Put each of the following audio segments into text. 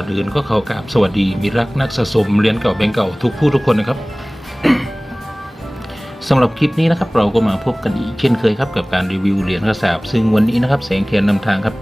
ก่อนอื่นก็ขอกราบสวัสดีมิรักนักสะสมเหรียญเก่าแบงเก่าทุกผู้ทุกคนนะครับสำหรับคลิปนี้นะครับเราก็มาพบกันอีกเช่นเคยครับกับการรีวิวเหรียญกระสาบซึ่งวันนี้นะครับแสงเทียนนำทางครับ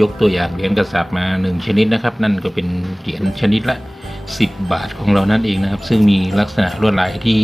ยกตัวอย่างเหรียญกระสาบมาหนึ่งชนิดนะครับ นั่นก็เป็นเหรียญชนิดละ 10 บาทของเรานั่นเองนะครับ ซึ่งมีลักษณะลวดลายที่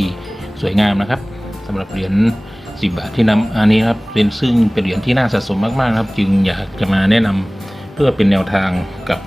สวยงามนะครับสำหรับเหรียญ10 บาทที่นำอันนี้ครับเป็นซึ่งเป็นเหรียญที่น่าสะสมมากๆครับ จึงอยากจะมาแนะนำเพื่อเป็นแนวทางกับ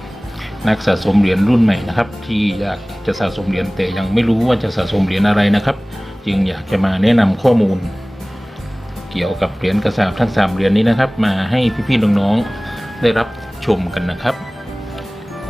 นักสะสมเหรียญรุ่นใหม่นะครับ ที่อยากจะสะสมเหรียญแต่ยังไม่รู้ว่าจะสะสมเหรียญอะไรนะครับ จึงอยากจะมาแนะนำข้อมูล เกี่ยวกับเหรียญกระสาบทั้งสามเหรียญนี้นะครับ มาให้พี่ๆน้องๆได้รับชมกันนะครับ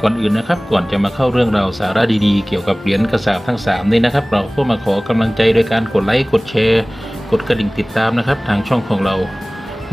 ก่อนอื่นนะครับก่อนจะมาเข้าเรื่องราวสาระดีๆ เกี่ยวกับเหรียญกระสาบทั้ง3นี้นะครับ เราก็มาขอกำลังใจโดยการกดไลค์กดแชร์ กดกระดิ่งติดตามนะครับ ทางช่องของเรา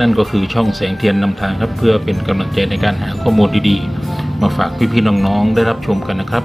นั่นก็คือช่องแสงเทียนนำทางครับ เพื่อเป็นกำลังใจในการหาข้อมูลดีๆ มาฝากพี่ๆน้องๆได้รับชมกันนะครับ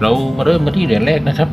เรามาเริ่มกันที่เหรียญแรกนะครับ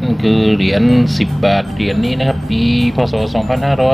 นั่นคือเหรียญ10 บาทเหรียญนี้นะครับ ปีพศ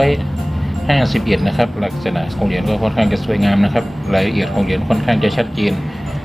2551 นะครับ ลักษณะของเหรียญก็ค่อนข้างจะสวยงามนะครับรายละเอียดของเหรียญค่อนข้างจะชัดเจน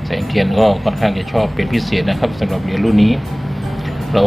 แสงเทียนก็ค่อนข้างจะชอบเป็นพิเศษนะครับสำหรับเหรียญรุ่นนี้ เรา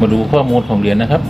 มาดูข้อมูลของเหรียญนะครับ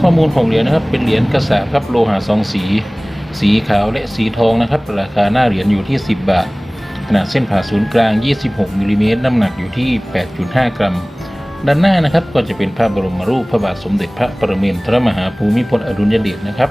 ข้อมูลของเหรียญนะครับ เป็นเหรียญกระสาบครับโลหะสองสี สีขาวและสีทองนะครับ ราคาหน้าเหรียญอยู่ที่ 10 บาท ขนาดเส้นผ่าศูนย์กลาง 26มิลลิเมตรน้ำหนักอยู่ที่ 8.5 กรัม ด้านหน้านะครับก็จะเป็นพระบรมรูปพระบาทสมเด็จพระประเมนทรมหาภูมิพลอดุลยเดชนะครับ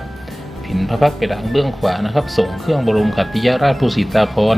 ผินพระพักตร์ไปทางเบื้องขวานะครับส่งเครื่องบรมขัตติยราชภูสิตาภร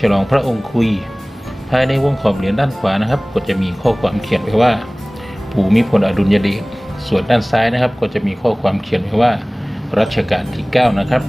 ฉลองพระองค์คุย ภายในวงขอบเหรียญด้านขวานะครับ ก็จะมีข้อความเขียนไว้ว่า ภูมิพลอดุลยเดชส่วนด้านซ้ายนะครับ ก็จะมีข้อความเขียนไว้ว่า รัชกาลที่ 9 นะครับ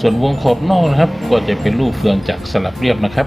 ส่วนวงขอบนอกนะครับ ก็จะเป็นรูปเฟืองจักรสลับเรียบนะครับ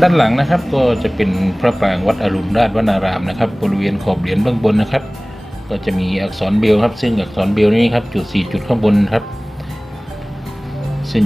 ด้านหลังนะครับก็จะเป็นพระปรางวัดอรุณราชวนารามนะครับ บริเวณขอบเหรียญเบื้องบนนะครับ ก็จะมีอักษรเบลครับ ซึ่งอักษรเบลนี้ครับจุด 4 จุดข้างบนครับซึ่ง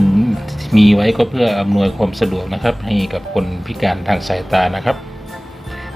มีไว้ก็เพื่ออำนวยความสะดวกนะครับ ให้กับคนพิการทางสายตานะครับ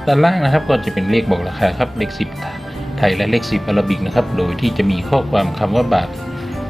ด้านล่างนะครับก็จะเป็นเลขบอกราคาครับเลข10 ไทยและเลข10อาราบิกนะครับ โดยที่จะมีข้อความคำว่าบาท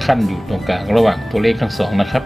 ขั้นอยู่ตรงกลางระหว่างตัวเลขทั้งสองนะครับ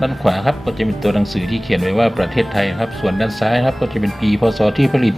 ด้านขวาครับก็จะเป็นตัวหนังสือที่เขียนไว้ว่าประเทศไทยนะครับ ส่วนด้านซ้ายครับก็จะเป็นปีพศที่ผลิต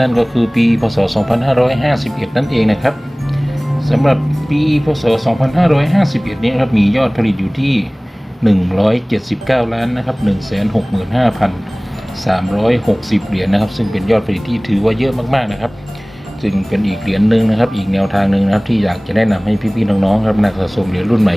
นั่นก็คือปีพศ 2551 นั่นเองนะครับสำหรับปีพศ 2551 นี้ครับมียอดผลิตอยู่ที่ 179 ล้านนะครับ165,360 เหรียญนะครับ ซึ่งเป็นยอดผลิตที่ถือว่าเยอะมาก ๆ นะครับ ซึ่งเป็นอีกเหรียญหนึ่งนะครับ อีกแนวทางหนึ่งนะครับ ที่อยากจะแนะนำให้พี่ๆน้องๆครับนักสะสมเหรียญรุ่นใหม่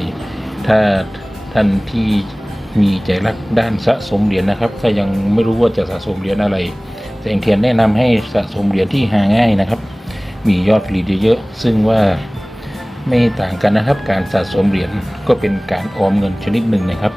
ถ้าท่านที่มีใจรักด้านสะสมเหรียญนะครับ ถ้ายังไม่รู้ว่าจะสะสมเหรียญอะไรแสงเทียนแนะนำให้สะสมเหรียญที่หาง่ายนะครับ มียอดผลิตเยอะๆซึ่งว่าไม่ต่างกันนะครับ การสะสมเหรียญก็เป็นการออมเงินชนิดหนึ่งนะครับ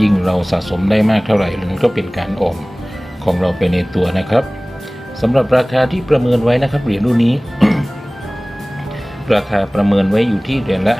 ยิ่งเราสะสมได้มากเท่าไหร่มันก็เป็นการออมของเราไปในตัวนะครับ สำหรับราคาที่ประเมินไว้นะครับเหรียญรุ่นนี้ ราคาประเมินไว้อยู่ที่เหรียญละ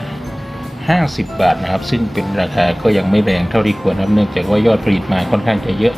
50 บาทนะครับ ซึ่งเป็นราคาก็ยังไม่แรงเท่าที่ควรนะครับเนื่องจากว่ายอดผลิตมาค่อนข้างจะเยอะ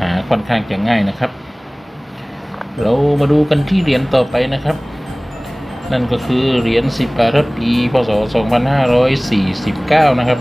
หาค่อนข้างจะง่ายนะครับ เรามาดูกันที่เหรียญต่อไปนะครับ นั่นก็คือเหรียญ10บาทปีพศ 2549 นะครับ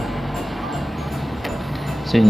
ซึ่ง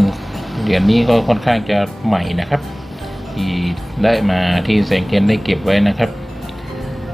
เหรียญนี้ก็ค่อนข้างจะใหม่นะครับ ที่ได้มาที่แสงเทียนได้เก็บไว้นะครับ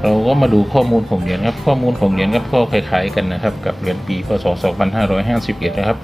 เราก็มาดูข้อมูลของเหรียญครับ ข้อมูลของเหรียญครับก็คล้ายๆกันนะครับ กับเหรียญปีพศ 2551 นะครับ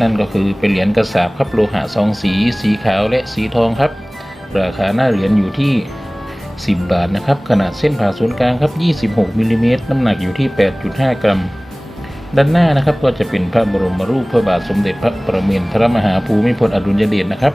นั่นก็คือเป็นเหรียญกระสาบครับโลหะสองสี สีขาวและสีทองครับ ราคาหน้าเหรียญอยู่ที่ 10 บาทนะครับ ขนาดเส้นผ่าศูนย์กลางครับ 26มิลลิเมตรน้ำหนักอยู่ที่ 8.5 กรัมด้านหน้านะครับก็จะเป็นพระบรมรูปพระบาทสมเด็จพระประเมนทรมหาภูมิพลอดุลยเดชนะครับ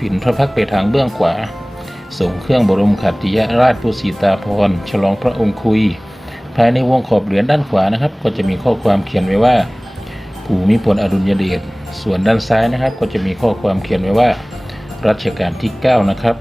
ผินพระพักตร์ไปทางเบื้องขวาส่งเครื่องบรมขัตติยราชภูสิตาภรฉลองพระองค์คุย ภายในวงขอบเหรียญด้านขวานะครับ ก็จะมีข้อความเขียนไว้ว่า ภูมิพลอดุลยเดชส่วนด้านซ้ายนะครับ ก็จะมีข้อความเขียนไว้ว่า รัชกาลที่ 9 นะครับ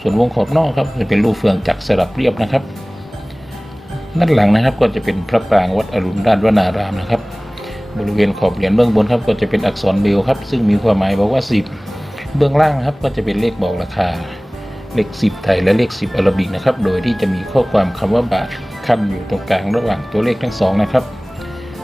ส่วนวงขอบนอกครับจะเป็นรูปเฟืองจักรสลับเรียบนะครับ ด้านหลังนะครับก็จะเป็นพระปรางวัดอรุณราชวนารามนะครับ บริเวณขอบเหรียญเบื้องบนครับก็จะเป็นอักษรเบลครับ ซึ่งมีความหมายบอกว่า 10 เบื้องล่างนะครับก็จะเป็นเลขบอกราคา เลข 10 ไทยและเลข 10อาราบิกนะครับ โดยที่จะมีข้อความคำว่าบาทขั้นอยู่ตรงกลางระหว่างตัวเลขทั้งสองนะครับ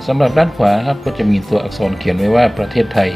สำหรับด้านขวาครับก็จะมีตัวอักษรเขียนไว้ว่าประเทศไทย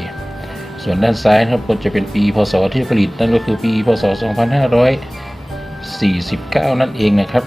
ส่วนด้านซ้ายครับก็จะเป็นปีพศที่ผลิตนั่นก็คือปีพศ 2549 นั่นเองนะครับ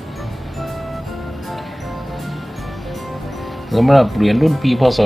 สำหรับเหรียญรุ่นปีพศ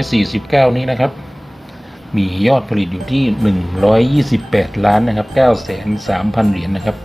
2549 นี้นะครับ มียอดผลิตอยู่ที่ 128 ล้านนะครับ 9,300เหรียญนะครับ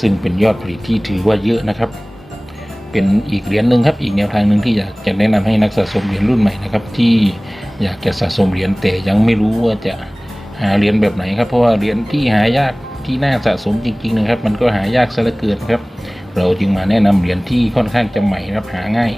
ซึ่งเป็นยอดผลิตที่ถือว่าเยอะนะครับ เป็นอีกเหรียญหนึ่งครับ อีกแนวทางหนึ่งที่อยากจะแนะนำให้นักสะสมเหรียญรุ่นใหม่นะครับ ที่อยากจะสะสมเหรียญแต่ยังไม่รู้ว่าจะหาเหรียญแบบไหนครับ เพราะว่าเหรียญที่หายากที่น่าสะสมจริงๆนะครับ มันก็หายากซะเหลือเกินครับ เราจึงมาแนะนำเหรียญที่ค่อนข้างจะใหม่นะครับหาง่าย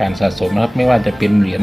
การสะสมนะครับไม่ว่าจะเป็นเหรียญ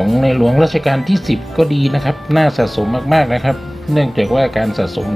ของในหลวงรัชกาลที่ 10 ก็ดีนะครับ น่าสะสมมากๆนะครับ เนื่องจากว่าการสะสม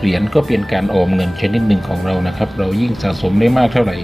เหรียญก็เป็นการออมเงินชนิดหนึ่งของเรานะครับ เรายิ่งสะสมได้มากเท่าไหร่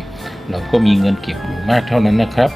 เราก็มีเงินเก็บอยู่มากเท่านั้นนะครับ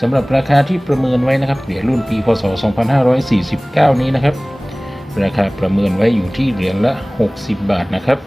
สำหรับราคาที่ประเมินไว้นะครับเหรียญรุ่นปีพศ 2549 นี้นะครับ ราคาประเมินไว้อยู่ที่เหรียญละ 60 บาทนะครับ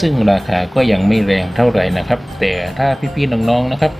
ซึ่งราคาก็ยังไม่แรงเท่าไหร่นะครับ แต่ถ้าพี่ๆน้องๆนะครับ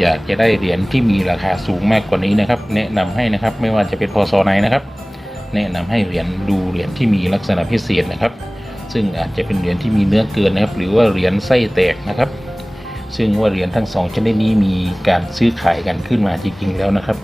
อยากจะได้เหรียญที่มีราคาสูงมากกว่านี้นะครับ แนะนำให้นะครับไม่ว่าจะเป็นพศไหนนะครับ แนะนำให้เหรียญดูเหรียญที่มีลักษณะพิเศษนะครับ ซึ่งอาจจะเป็นเหรียญที่มีเนื้อเกินนะครับ หรือว่าเหรียญไส้แตกนะครับ ซึ่งว่าเหรียญทั้งสองชนิดนี้มีการซื้อขายกันขึ้นมาจริงๆแล้วนะครับ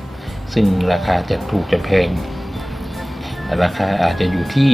ซึ่งราคาจะถูกจะแพง ราคาอาจจะอยู่ที่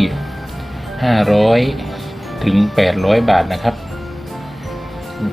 500 ถึง 800 บาทนะครับ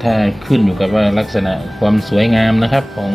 ถ้าขึ้นอยู่กับว่าลักษณะความสวยงามนะครับของ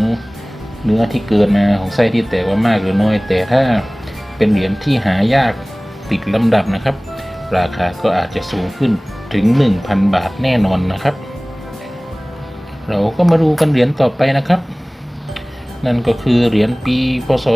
เนื้อที่เกิดมาของไส้ที่แตกว่ามากหรือน้อย แต่ถ้าเป็นเหรียญที่หายากติดลำดับนะครับ ราคาก็อาจจะสูงขึ้นถึง 1,000 บาทแน่นอนนะครับ เราก็มาดูกันเหรียญต่อไปนะครับ นั่นก็คือเหรียญปีพศ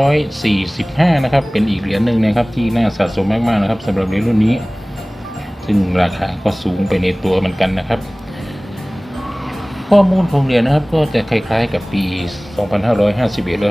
2545 นะครับ เป็นอีกเหรียญหนึ่งนะครับที่น่าสะสมมากๆนะครับสำหรับเหรียญรุ่นนี้ ซึ่งราคาก็สูงไปในตัวเหมือนกันนะครับ ข้อมูลของเหรียญนะครับก็จะคล้ายๆกับปี 2551 และ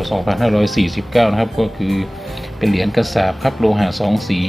2549 นะครับ ก็คือเป็นเหรียญกระสาบครับโลหะสองสี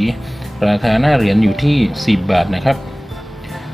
ราคาหน้าเหรียญอยู่ที่ 10 บาทนะครับ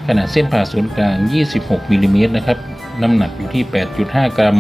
ขนาดเส้นผ่าศูนย์กลาง 26มิลลิเมตรนะครับ น้ำหนักอยู่ที่ 8.5 กรัม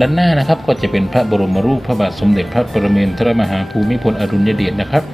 ด้านหน้านะครับก็จะเป็นพระบรมรูปพระบาทสมเด็จพระปรเมนทรมหาภูมิพลอดุลยเดชนะครับ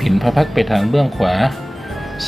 ผินพระพักตร์ไปทางเบื้องขวา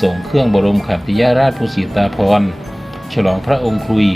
ส่งเครื่องบรมขัตติยาราชภูสีตาพรฉลองพระองค์คุย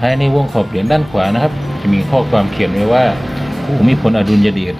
ภายในวงขอบเหรียญด้านขวานะครับ จะมีข้อความเขียนไว้ว่าภูมิพลอดุลยเดช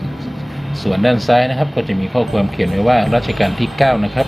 ส่วนด้านซ้ายนะครับ ก็จะมีข้อความเขียนไว้ว่ารัชกาลที่ 9 นะครับ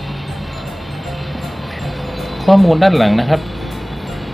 ข้อมูลด้านหลังนะครับ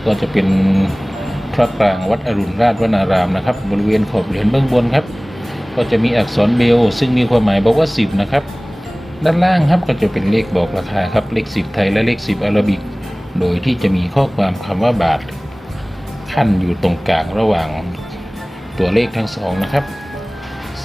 ก็จะเป็นพระปรางวัดอรุณราชวนารามนะครับ บริเวณขอบเหรียญเบื้องบนครับ ก็จะมีอักษรเบล ซึ่งมีความหมายบอกว่า 10 นะครับ ด้านล่างครับก็จะเป็นเลขบอกราคาครับเลข 10 ไทยและเลข 10 อาราบิก โดยที่จะมีข้อความคำว่าบาท ขั้นอยู่ตรงกลางระหว่างตัวเลขทั้งสองนะครับ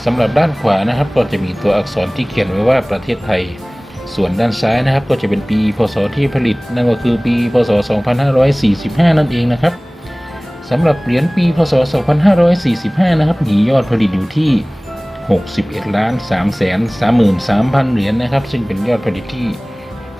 สำหรับด้านขวานะครับ ก็จะมีตัวอักษรที่เขียนไว้ว่าประเทศไทย ส่วนด้านซ้ายนะครับ ก็จะเป็นปี พศที่ผลิต นั่นก็คือปี พศ 2545 นั่นเองนะครับสำหรับเหรียญปี พศ 2545 นะครับมียอดผลิตอยู่ที่ 61ล้าน3แสน33,000 เหรียญนะครับ ซึ่งเป็นยอดผลิตที่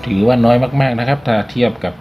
ถือว่าน้อยมากๆนะครับ ถ้าเทียบกับ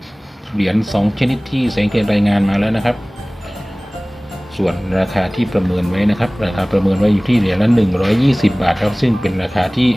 เหรียญ2ชนิดที่แสงเกตรายงานมาแล้วนะครับ ส่วนราคาที่ประเมินไว้นะครับ ราคาประเมินไว้อยู่ที่เหรียญละ 120 บาทครับ ซึ่งเป็นราคาที่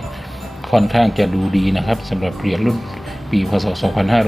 ค่อนข้างจะดูดีนะครับสำหรับเหรียญรุ่นปีพศ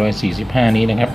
2545 นี้นะครับ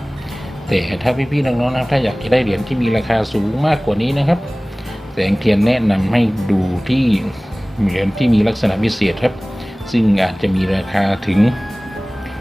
แต่ถ้าพี่ๆน้องๆนะครับถ้าอยากจะได้เหรียญที่มีราคาสูงมากกว่านี้นะครับ แสงเทียนแนะนำให้ดูที่เหรียญที่มีลักษณะพิเศษครับ ซึ่งอาจจะมีราคาถึง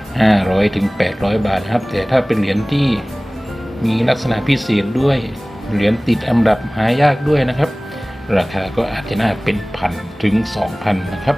500 ถึง 800 บาทนะครับ แต่ถ้าเป็นเหรียญที่มีลักษณะพิเศษด้วย เหรียญติดอันดับหายากด้วยนะครับ ราคาก็อาจจะน่าเป็นพันถึง 2,000 นะครับ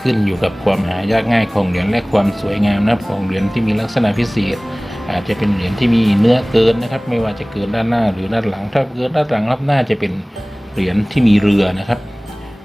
ขึ้นอยู่กับความหายากง่ายของเหรียญและความสวยงามนะของเหรียญที่มีลักษณะพิเศษ อาจจะเป็นเหรียญที่มีเนื้อเกินนะครับ ไม่ว่าจะเกินด้านหน้าหรือด้านหลัง ถ้าเกินด้านหลังรับหน้าจะเป็นเหรียญที่มีเรือนะครับ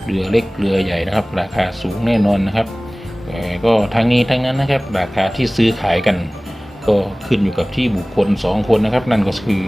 เรือเล็กเรือใหญ่นะครับ ราคาสูงแน่นอนนะครับก็ทั้งนี้ทั้งนั้นนะครับ ราคาที่ซื้อขายกัน ก็ขึ้นอยู่กับที่บุคคลสองคนนะครับ นั่นก็คือ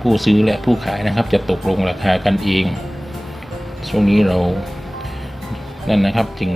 ผู้ซื้อและผู้ขายนะครับ จะตกลงราคากันเอง ช่วงนี้เรานั่นนะครับจึง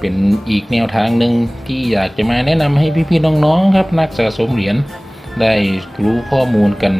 เป็นอีกแนวทางหนึ่งที่อยากจะมาแนะนำให้พี่ๆน้องๆครับ นักสะสมเหรียญได้รู้ข้อมูลกัน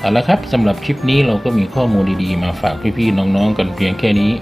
เอาละครับสำหรับคลิปนี้เราก็มีข้อมูลดีๆ มาฝากพี่ๆน้องๆกันเพียงแค่นี้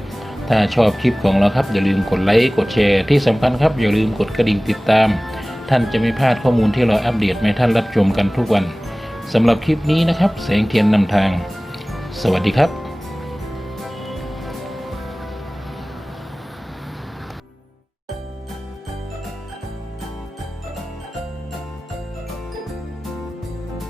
ถ้าชอบคลิปของเราครับอย่าลืมกดไลค์กดแชร์ที่สำคัญครับอย่าลืมกดกระดิ่งติดตาม ท่านจะไม่พลาดข้อมูลที่เราอัปเดตให้ท่านรับชมกันทุกวันสำหรับคลิปนี้นะครับ แสงเทียนนำทาง สวัสดีครับ